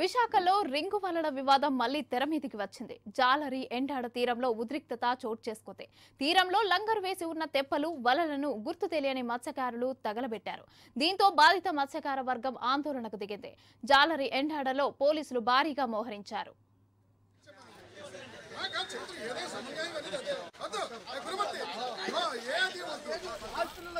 విశాఖలో రింగు వలన వివాదం మళ్ళీ తెర మీదికి వచ్చింది. జాలరి ఎండాడ తీరంలో ఉద్రిక్తత చోటు చేసుకుంది. తీరంలో లంగరు వేసి ఉన్న తెప్పలు వలలను గుర్తు తెలియని మత్స్యకారులు తగలబెట్టారు. దీంతో బాధిత మత్స్యకార వర్గం ఆందోళనకు దిగింది. జాలరి ఎండాడలో పోలీసులు భారీగా మోహరించారు.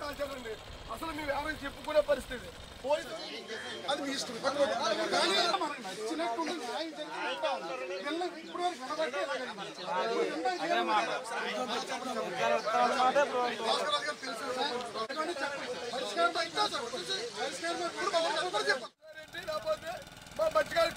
కాల్చారండి అసలు మేము ఎవరైనా చెప్పుకునే పరిస్థితి పోలీసు అది మీ ఇష్టం కానీ మనకు నచ్చినట్టు న్యాయం జరిగినట్టు ఇప్పుడు వరకు గారు చెప్పండి. పరిష్కారం గారు మా మత్స్యకారు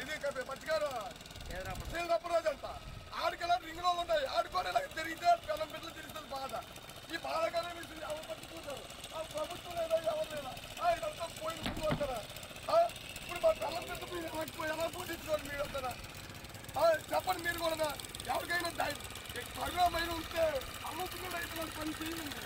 ఇది మత్స్యకారు శ్రీరప్పరాజు అంట ఆడికల్లా రింగ్లో ఉన్నాయి ఆడుకోని ఇలా తిరిగితే పిల్లం బిడ్డలు తిరుగుతుంది బాధ ఈ బాధగానే విషయం ఎవరు పట్టుకుంటారు ఆ ప్రభుత్వం లేదా ఎవరు లేదా ఆ ఇదంతా పోయిన ముందు వస్తారా ఆ, ఇప్పుడు మా పిల్లం బిడ్డ మీరు ఆగిపోయి ఎలా పూజించుకోండి మీరు వస్తారా ఆ, చెప్పండి మీరు కూడా ఎవరికైనా కరుణమైన ఉంటే అమ్మతులు రైతులను పని చేయండి.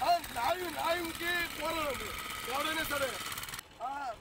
ఆ, న్యాయం న్యాయంకి పోరాడండి ఎవరైనా సరే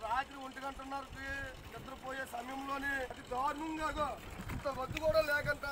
రాత్రి ఒంటి గంటన్నరకి నిద్రపోయే సమయంలోనే అది దారుణంగా ఇంత వద్దు కూడా లేకుండా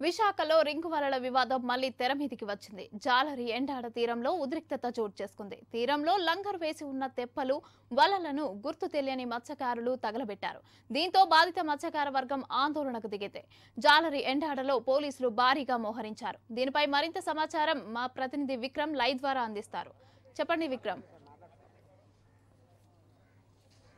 విశాఖలో రింగు వలల వివాదం మళ్ళీ తెర మీదికి వచ్చింది. జాలరి ఎండాడ తీరంలో ఉద్రిక్తత చోటు చేసుకుంది. తీరంలో లంగర్ వేసి ఉన్న తెప్పలు వలలను గుర్తు తెలియని మత్స్యకారులు తగలబెట్టారు. దీంతో బాధిత మత్స్యకార వర్గం ఆందోళనకు దిగితే జాలరి ఎండాడలో పోలీసులు భారీగా మోహరించారు. దీనిపై మరింత సమాచారం మా ప్రతినిధి విక్రమ్ లై ద్వారా అందిస్తారు. చెప్పండి విక్రమ్.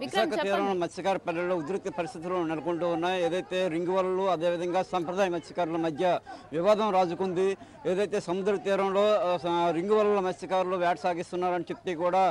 విశాఖ తీరంలో మత్స్యకార పల్లెల్లో ఉద్రిక్త పరిస్థితులు నెలకొంటూ ఉన్నాయి. ఏదైతే రింగు వలలు అదేవిధంగా సంప్రదాయ మత్స్యకారుల మధ్య వివాదం రాజుకుంది ఏదైతే సముద్ర తీరంలో రింగు వలల మత్స్యకారులు వేట సాగిస్తున్నారని చెప్తే కూడా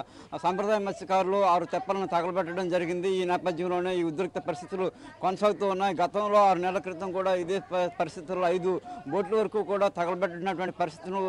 సంప్రదాయ మత్స్యకారులు ఆరు తెప్పలను తగలబెట్టడం జరిగింది. ఈ నేపథ్యంలోనే ఈ ఉద్రిక్త పరిస్థితులు కొనసాగుతూ ఉన్నాయి. గతంలో ఆరు నెలల క్రితం కూడా ఇదే పరిస్థితుల్లో ఐదు బోట్ల వరకు కూడా తగలబెట్టినటువంటి పరిస్థితులు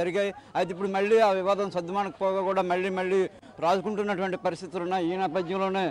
జరిగాయి. అయితే ఇప్పుడు మళ్ళీ ఆ వివాదం సర్దుమానకు పోగా కూడా మళ్ళీ మళ్ళీ రాజుకుంటున్నటువంటి పరిస్థితులు ఉన్నాయి ఈ నేపథ్యంలోనే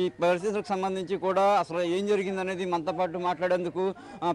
ఈ పరిస్థితులకు సంబంధించి కూడా అసలు ఏం జరిగిందనేది మనతో పాటు మాట్లాడేందుకు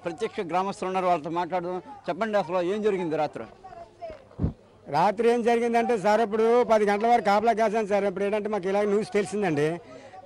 ప్రత్యక్ష గ్రామస్తులు ఉన్నారు. వాళ్ళతో మాట్లాడదాం. చెప్పండి అసలు ఏం జరిగింది రాత్రి? రాత్రి ఏం జరిగిందంటే సార్ ఇప్పుడు పది గంటల వరకు కాపలా కాసాను సార్. ఇప్పుడు ఏంటంటే మాకు ఇలాగ న్యూస్ తెలిసిందండి.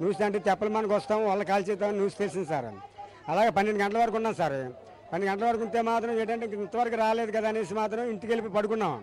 న్యూస్ అంటే చెప్పలు మనకు వస్తాం వాళ్ళ కాల్చేద్దాం న్యూస్ తెలిసింది సార్. అలాగే పన్నెండు గంటల వరకు ఉన్నాం సార్. పన్నెండు గంటల వరకు ఉంటే మాత్రం ఏంటంటే ఇంతవరకు రాలేదు కదా అనేసి మాత్రం ఇంటికి వెళ్ళి పడుకున్నాం.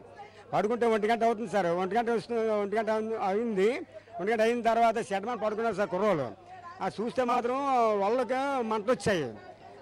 పడుకుంటే ఒంటి గంట అవుతుంది సార్. ఒంటి గంట వస్తుంది ఒంటి గంట అయింది- ఒంటి గంట అయిన తర్వాత షెడ్ పడుకున్నారు సార్ కుర్రోలు అది చూస్తే మాత్రం వాళ్ళకి మంటలు వచ్చాయి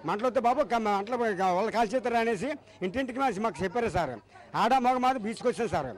మంటలు వస్తే బాబు మంటలు వాళ్ళు కాల్చేస్తారు అనేసి ఇంటింటికి మాకు మాకు చెప్పారు సార్. ఆడ మగ మాది బీచ్కి వచ్చాను సార్.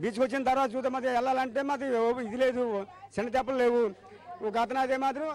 బీచ్కి వచ్చిన తర్వాత చూస్తే మాది వెళ్ళాలంటే మాది ఇది లేదు చిన్న చేపలు లేవు. ఒక అతను అదే మాత్రం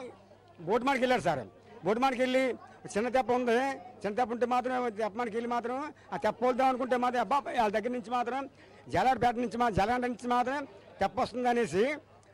బోటు మాడికి వెళ్ళారు సార్. బోటు మాడికి వెళ్ళి చిన్న తెప్ప ఉంది. చిన్న తెప్ప ఉంటే మాత్రం తెప్పమానికి వెళ్ళి మాత్రం ఆ తెప్ప వద్దాం అనుకుంటే మాత్రం అబ్బా వాళ్ళ దగ్గర నుంచి మాత్రం జలాడపేట నుంచి మా జలాడ నుంచి మాత్రం తెప్ప వస్తుంది అనేసి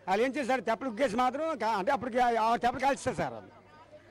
వాళ్ళు ఏం చేశారు? తెప్పలు ఉగ్గేసి మాత్రం అంటే అప్పటికి ఆరు తెప్పలు కాల్చేస్తారు సార్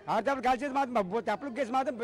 ఆరు తెప్పలు కాల్చేసి మాత్రం తెప్పలు ఉగ్గేసి మాత్రం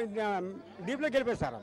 డీప్లోకి వెళ్ళిపోయారు సార్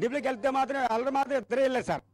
డీప్లోకి వెళ్తే మాత్రం అల్లరి మాత్రం ఇద్దరే వెళ్ళారు సార్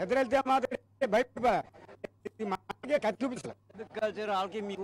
ఇద్దరు వెళ్తే మాత్రం భయపడి మాకే కత్తి చూపించలేదు వాళ్ళకి మీకు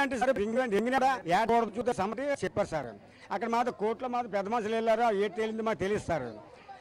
అంటే సార్ ఇంగ్లాండ్ చూస్తే సమ్మటి చెప్పారు సార్. అక్కడ మాత్రం కోర్టులో మాత్రం పెద్ద మనుషులు వెళ్ళారు. ఏటి తేలింది మాకు తెలుస్తారు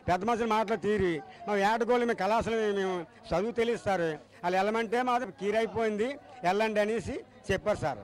పెద్ద మనుషులు మాటలు తీరి మా ఏటగోళ్ళు మేము కళాశాల మేము చదువు తెలుస్తారు వాళ్ళు వెళ్ళమంటే మాత్రం కీరైపోయింది వెళ్ళండి అనేసి చెప్పారు సార్.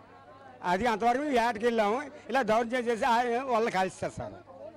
అది అంతవరకు ఏటకి వెళ్ళాము. ఇలా దౌర్జన్యం చేసి ఆ- వాళ్ళు కాల్స్తారు సార్.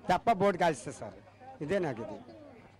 తెప్ప బోర్డు కాల్స్తారు సార్. ఇదే నాకు ఇది.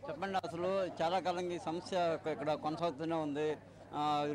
చెప్పండి అసలు చాలా కాలంగా ఈ సమస్య ఇక్కడ కొనసాగుతూనే ఉంది.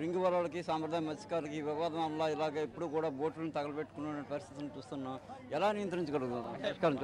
రింగు వలలకి సాంప్రదాయ మత్స్యకారులకి ఈ వివాదం వల్ల ఇలాగ ఎప్పుడు కూడా బోట్లను తగలబెట్టుకునే పరిస్థితిని చూస్తున్నాం. ఎలా నియంత్రించగలుగుతాం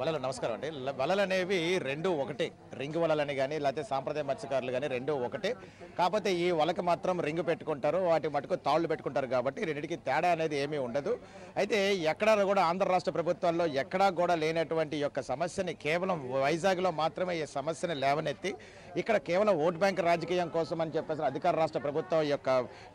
వలలు నమస్కారం అండి. వలలు అనేవి రెండు ఒకటే. రింగు వలలని కానీ లేకపోతే సాంప్రదాయ మత్స్యకారులు కానీ రెండు ఒకటే. కాకపోతే ఈ వలకి మాత్రం రింగు పెట్టుకుంటారు వాటి మటుకు తాళ్ళు పెట్టుకుంటారు కాబట్టి రెండింటికి తేడా అనేది ఏమీ ఉండదు. అయితే ఎక్కడా కూడా ఆంధ్ర రాష్ట్ర ప్రభుత్వాల్లో ఎక్కడా కూడా లేనటువంటి యొక్క సమస్యని కేవలం వైజాగ్లో మాత్రమే ఈ సమస్యని లేవనెత్తి ఇక్కడ కేవలం ఓట్ బ్యాంక్ రాజకీయం కోసం అని చెప్పేసి అధికార రాష్ట్ర ప్రభుత్వం యొక్క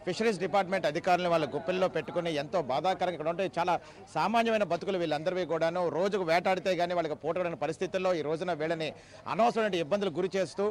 ఫిషరీస్ డిపార్ట్మెంట్ అధికారులను వాళ్ళ గుప్పెల్లో పెట్టుకుని ఎంతో బాధాకరంగా ఇక్కడ ఉంటే చాలా సామాన్యమైన బతుకులు వీళ్ళందరివి కూడాను. రోజుకు వేటాడితే కానీ వాళ్ళకి పోటడని పరిస్థితుల్లో ఈ రోజున వీళ్ళని అనవసరమైన ఇబ్బందులు గురి చేస్తూ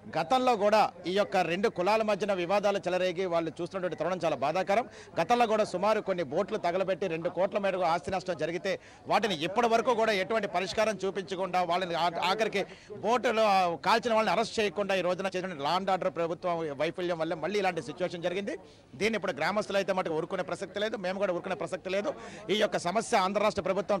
గతంలో కూడా ఈ యొక్క రెండు కులాల మధ్యన వివాదాలు చెలరేగి వాళ్ళు చూస్తున్నటువంటి తరుణం చాలా బాధాకరం. గతంలో కూడా సుమారు కొన్ని బోట్లు తగలబెట్టి రెండు కోట్ల మేరకు ఆస్తి నష్టం జరిగితే వాటిని ఇప్పటి వరకు కూడా ఎటువంటి పరిష్కారం చూపించకుండా వాళ్ళని ఆఖరికి బోటులో కాల్చిన వాళ్ళని అరెస్ట్ చేయకుండా ఈ రోజున చేసిన లాండ్ ఆర్డర్ ప్రభుత్వం వైఫల్యం వల్ల మళ్ళీ ఇలాంటి సిచ్యువేషన్ జరిగింది. దీన్ని ఇప్పుడు గ్రామస్తులు అయితే మటుకు ఊరుకునే ప్రసక్తి లేదు. మేము కూడా ఊరుకునే ప్రసక్తి లేదు. ఈ యొక్క సమస్య ఆంధ్ర రాష్ట్ర ప్రభుత్వం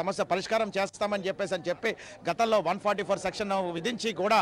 సమస్య పరిష్కారం చేస్తామని చెప్పేసి అని చెప్పి గతంలో వన్ ఫార్టీ ఫోర్ సెక్షన్ విధించి కూడా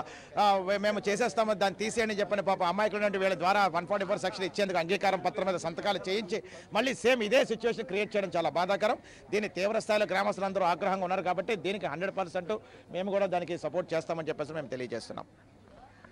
మేము చేసేస్తాము. దాన్ని తీసేయని చెప్పిన పాప అమాయకులు వీళ్ళ ద్వారా వన్ ఫార్టీ ఫోర్ సెక్షన్ ఇచ్చేందుకు అంగీకారం పత్రం మీద సంతకాలు చేయించి మళ్ళీ సేమ్ ఇదే సిచ్యువేషన్ క్రియేట్ చేయడం చాలా బాధాకరం. దీన్ని తీవ్ర స్థాయిలో గ్రామస్తులందరూ ఆగ్రహంగా ఉన్నారు కాబట్టి దీనికి హండ్రెడ్ పర్సెంట్ మేము కూడా దానికి సపోర్ట్ చేస్తామని చెప్పేసి మేము తెలియజేస్తున్నాం.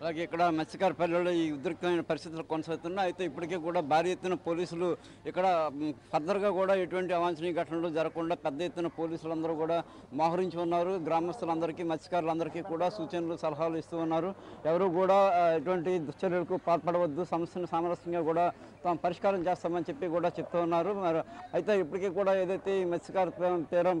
అలాగే ఇక్కడ మత్స్యకారపల్లిలో ఈ ఉద్రిక్తమైన పరిస్థితులు కొనసాగుతున్నాయి. అయితే ఇప్పటికీ కూడా భారీ ఎత్తున పోలీసులు ఇక్కడ ఫర్దర్గా కూడా ఎటువంటి అవాంఛనీయ ఘటనలు జరగకుండా పెద్ద ఎత్తున పోలీసులందరూ కూడా మోహరించి ఉన్నారు. గ్రామస్తులందరికీ మత్స్యకారులందరికీ కూడా సూచనలు సలహాలు ఇస్తూ ఉన్నారు. ఎవరు కూడా ఎటువంటి దుశ్చర్యలకు పాల్పడవద్దు. సమస్యను సామరస్యంగా కూడా తాము పరిష్కారం చేస్తామని చెప్పి కూడా చెప్తూ ఉన్నారు. మరి అయితే ఇప్పటికీ కూడా ఏదైతే ఈ మత్స్యకార తీరం- తీరం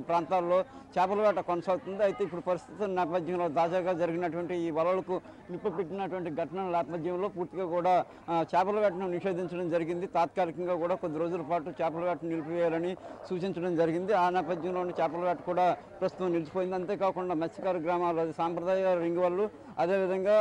ప్రాంతాల్లో చేపల వేట కొనసాగుతుంది. అయితే ఇప్పుడు పరిస్థితుల నేపథ్యంలో తాజాగా జరిగినటువంటి ఈ వలలకు నిప్పు పెట్టినటువంటి ఘటనల నేపథ్యంలో పూర్తిగా కూడా చేపల వేటను నిషేధించడం జరిగింది. తాత్కాలికంగా కూడా కొద్ది రోజుల పాటు చేపల వేటను నిలిపివేయాలని సూచించడం జరిగింది. ఆ నేపథ్యంలోని చేపల వేట కూడా ప్రస్తుతం నిలిచిపోయింది. అంతేకాకుండా మత్స్యకార గ్రామాలు అది సాంప్రదాయ రింగ్ వాళ్ళు అదేవిధంగా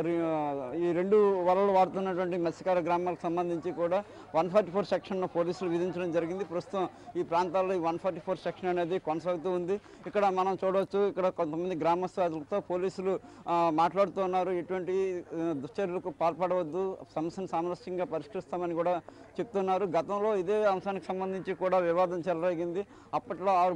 రి- ఈ రెండు వలలు వాడుతున్నటువంటి మత్స్యకార గ్రామాలకు సంబంధించి కూడా వన్ ఫార్టీ ఫోర్ సెక్షన్ పోలీసులు విధించడం జరిగింది. ప్రస్తుతం ఈ ప్రాంతాల్లో ఈ వన్ ఫార్టీ ఫోర్ సెక్షన్ అనేది కొనసాగుతూ ఉంది. ఇక్కడ మనం చూడవచ్చు ఇక్కడ కొంతమంది గ్రామస్తులతో పోలీసులు మాట్లాడుతున్నారు మాట్లాడుతూ ఉన్నారు. ఎటువంటి దుశ్చర్యలకు పాల్పడవద్దు సమస్యను సామరస్యంగా పరిష్కరిస్తామని కూడా చెప్తున్నారు. గతంలో ఇదే అంశానికి సంబంధించి కూడా వివాదం చెలరేగింది. అప్పట్లో ఆరు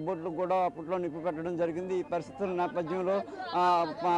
బోర్డులకు కూడా అప్పట్లో నిప్పు పెట్టడం జరిగింది. ఈ పరిస్థితుల నేపథ్యంలో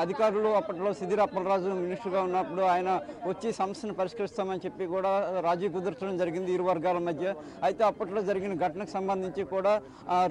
అధికారులు అప్పట్లో సిదిరి అప్పలరాజు మినిస్టర్గా ఉన్నప్పుడు ఆయన వచ్చి సమస్యను పరిష్కరిస్తామని చెప్పి కూడా రాజీ కుదర్చడం జరిగింది ఇరు వర్గాల మధ్య. అయితే అప్పట్లో జరిగిన ఘటనకు సంబంధించి కూడా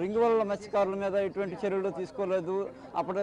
రింగు వల్ల మత్స్యకారుల మీద ఎటువంటి చర్యలు తీసుకోలేదు. అప్పుడు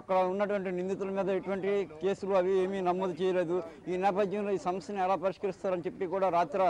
అక్కడ ఉన్నటువంటి నిందితుల మీద ఎటువంటి కేసులు అవి ఏమీ నమోదు చేయలేదు. ఈ నేపథ్యంలో ఈ సమస్యను ఎలా పరిష్కరిస్తారని చెప్పి కూడా రాత్రి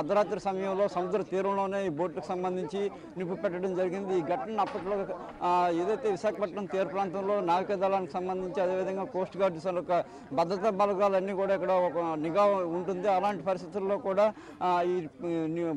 అర్ధరాత్రి సమయంలో సముద్ర తీరంలోనే ఈ బోట్లకు సంబంధించి నిప్పు పెట్టడం జరిగింది. ఈ ఘటన అప్పట్లో ఏదైతే విశాఖపట్నం తీర ప్రాంతంలో నావికా దళానికి సంబంధించి అదేవిధంగా కోస్ట్ గార్డ్స్ యొక్క భద్రతా బలగాలన్నీ కూడా ఇక్కడ ఒక నిఘా ఉంటుంది. అలాంటి పరిస్థితుల్లో కూడా ఈ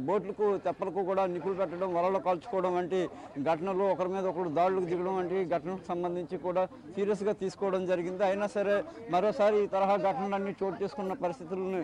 బోట్లకు తెప్పలకు కూడా నిప్పులు పెట్టడం వలలో కాల్చుకోవడం వంటి ఘటనలు ఒకరి మీద ఒకరు దాడులకు దిగడం వంటి ఘటనకు సంబంధించి కూడా సీరియస్గా తీసుకోవడం జరిగింది. అయినా సరే మరోసారి ఈ తరహా ఘటనలన్నీ చోటు చేసుకున్న పరిస్థితులను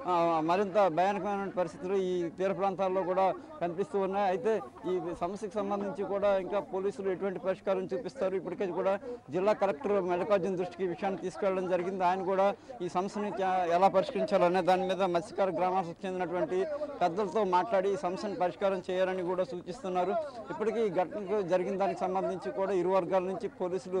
మరింత భయానకమైన పరిస్థితులు ఈ తీర ప్రాంతాల్లో కూడా కనిపిస్తూ ఉన్నాయి. అయితే ఈ సమస్యకు సంబంధించి కూడా ఇంకా పోలీసులు ఎటువంటి పరిష్కారం చూపిస్తారు? ఇప్పటికే కూడా జిల్లా కలెక్టర్ మల్లికార్జున దృష్టికి విషయాన్ని తీసుకెళ్ళడం జరిగింది. ఆయన కూడా ఈ సమస్యని ఎలా పరిష్కరించాలనే దాని మీద మత్స్యకార గ్రామాలకు చెందినటువంటి పెద్దలతో మాట్లాడి ఈ సమస్యను పరిష్కారం చేయాలని కూడా సూచిస్తున్నారు. ఇప్పటికీ ఈ ఘటనకు జరిగిన దానికి సంబంధించి కూడా ఇరు వర్గాల నుంచి పోలీసులు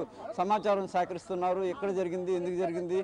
సమాచారం సేకరిస్తున్నారు. ఎక్కడ జరిగింది? ఎందుకు జరిగింది?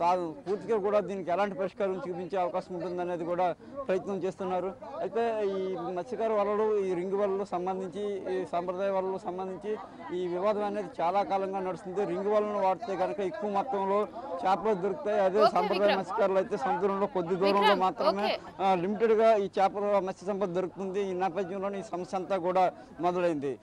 తా- పూర్తిగా కూడా దీనికి ఎలాంటి పరిష్కారం చూపించే అవకాశం ఉంటుందనేది కూడా ప్రయత్నం చేస్తున్నారు. అయితే ఈ మత్స్యకార వలలు ఈ రింగు వలలు సంబంధించి ఈ సాంప్రదాయ వలలు సంబంధించి ఈ వివాదం అనేది చాలా కాలంగా నడుస్తుంది. రింగు వలను వాడితే కనుక ఎక్కువ మొత్తంలో చేపలు దొరుకుతాయి. అదే సాంప్రదాయ. మత్స్యకారులు అయితే సముద్రంలో కొద్ది దూరంలో మాత్రమే ఓకే. లిమిటెడ్గా ఈ చేపల మత్స్య సంపద దొరుకుతుంది. ఈ నేపథ్యంలోనే ఈ సమస్య అంతా కూడా మొదలైంది.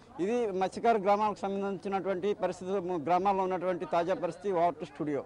ఇది మత్స్యకార గ్రామాలకు సంబంధించినటువంటి పరిస్థితి గ్రామాల్లో ఉన్నటువంటి తాజా పరిస్థితి water studio.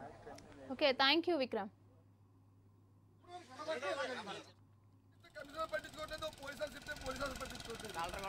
Okay thank you Vikram పట్టించుకోవట్లేదు పోలీసులు చెప్తే పోలీసులు పట్టించుకోవట్లేదు కలర్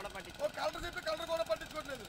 కూడా పట్టించుకోవట్లేదు.